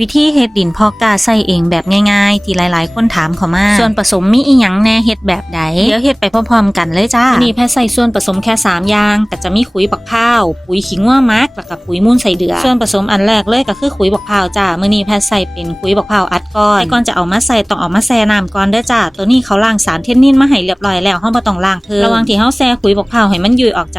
วิธีเฮ็ดดินพอกล้าใส่เองแบบง่ายๆ ที่หลายๆ คนถามเข้ามา ส่วนผสมมีอีหยังแหน่เฮ็ดแบบใดเดี๋ยวเฮ็ดไปพร้อมๆกันเลยจ้าวันนี้แพทย์ใส่ส่วนผสมแค่ 3 อย่างก็จะมีขุยบักพร้าว ปุ๋ยขิงว่ามักแล้วก็ปุ๋ยมูลใส่เดือส่วนผสมอันแรกเลยก็คือขุยบักพร้าวจ้ามื้อนี้แพทย์ใส่เป็นขุยบักพร้าวอัดก้อนแต่ก่อนจะเอามาใส่ต้องเอามาแช่น้ำก่อนเด้อจ้า ตัวนี้เขาล้างสารเทนนินมาให้เรียบร้อยแล้วเฮาบ่ต้องล้างเพิ่มระหว่างที่เฮาแช่ขุยบักพร้าวให้มันยุ่ยออกจ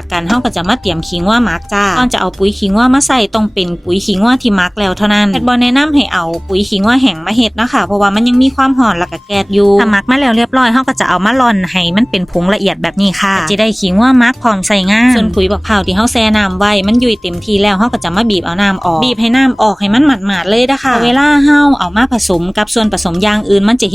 ากกันเฮาก็จะมาเตรียมขิงว่ามักจ้าก่อนจะเอาปุ๋ยขิงว่ามาใส่ต้องเป็นปุ๋ยขิงว่าที่มักแล้วเท่านั้นแพทย์บ่แนะนำให้เอาปุ๋ยขิงว่าแห้งมาเฮ็ดนะคะเพราะว่ามันยังมีความหอนแล้วก็แกดอยู่ถ้ามักมาแล้วเรียบร้อยเฮาก็จะเอามาร่อนให้มันเป็นผงละเอียดแบบนี้ค่ะก็จะได้ขิงว่ามักพร้อมใส่งานส่วนปุ๋ยบักพร้าวที่เฮาแช่น้ำไว้มันยุ่ยเต็มทีแล้วเฮาก็จะมาบีบเอาน้ำออกบีบให้น้ำออกให้มันหมาดๆเลยนะคะเวลาเฮาเอามาผสมกับส่วนผสมอย่างอื่นมันจะเ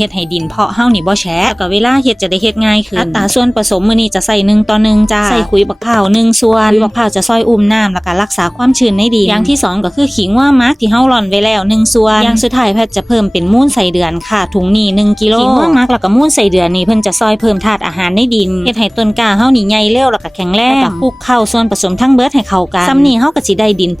ฮ็ดให้ดินเพาะเฮานี่บ่แฉะแล้วก็เวลาเฮ็ดจะได้เฮ็ดง่ายขึ้นอัตราส่วนผสมมื้อนี้จะใส่1ต่อ1จ้าใส่ขุยบักพร้าว1ส่วนขุยบักพร้าวจะซอยอุ้มน้ำแล้วก็รักษาความชื้นในดินอย่างที่สองก็คือขิงว่ามักที่เฮาร่อนไว้แล้ว1ส่วนอย่างสุดท้ายแพทย์จะเพิ่มเป็นมูลใส่เดือนค่ะ ถุงนี้1กิโลขิงว่ามักแล้วก็มูลใส่เดือนนี่เพิ่นจะซอยเพิ่มธาตุอาหารในดินเฮ็ดให้ต้นกล้าเฮานี่ใหญ่เร็วแล้วก็แข็งแรงแล้วก็คลุกเข้าส่วนผสมทั้งเบิดให้เข้ากันซ้ำนี้เฮาก็สิได้ดินเ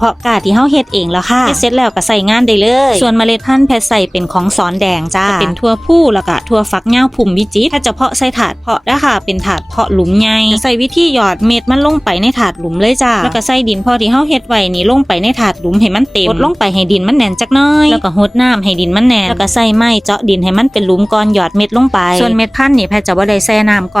พาะกล้าที่เฮาเฮ็ดเองแล้วค่ะเฮ็ดเสร็จแล้วก็ใส่งานได้เลย ส่วนเมล็ดพันธุ์แพทย์ใส่เป็นของสอนแดงจ้าจะเป็นทั่วผู้แล้วก็ทั่วฟักเหย้าพุ่มวิจิตรถ้าจะเพาะใส่ถาดเพาะได้ค่ะเป็นถาดเพาะหลุมใหญ่จะใส่วิธีหยอดเม็ดมันลงไปในถาดหลุมเลยจ้าแล้วก็ใส่ดินพอที่เฮาเฮ็ดไว้นี่ลงไปในถาดหลุมให้มันเต็มกดลงไปให้ดินมันแน่นจักหน้อยแล้วก็หดน้ำให้ดินมันแน่นแล้วก็ใส่ไม้เจาะดินให้มันเป็นหลุมก่อนหยอดเม็ดลงไปส่วนเม็ดพันธุ์นี่แพทย์จะบ่ได้แช่น้ำก่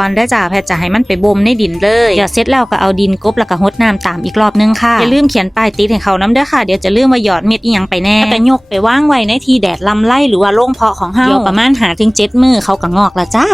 อนได้อจ้าแพทย์จะให้มันไปบ่มในดินเลยหยอดเสร็จแล้วก็เอาดินกบแล้วก็หดน้ำตามอีกรอบนึงค่ะอย่าลืมเขียนป้ายติดให้เขาน้ำเด้อค่ะเดี๋ยวจะลืมว่าหยอดเม็ดอีหยังไปแน่แล้วก็ยกไปวางไว้ในที่แดดลำไรหรือว่าโล่งเพาะของเฮาเดี๋ยวประมาณหาถึงเจ็ดมือเขาก็งอกและจ้า